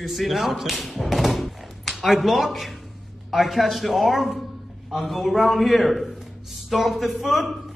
You see now? I block, I catch the arm, I go around here, stomp the foot,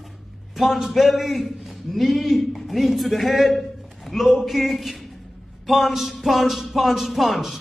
punch belly, knee, knee to the head, low kick, punch, punch, punch, punch.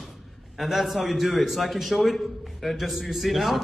And that's how you do it. So I can show it uh, just so you see now.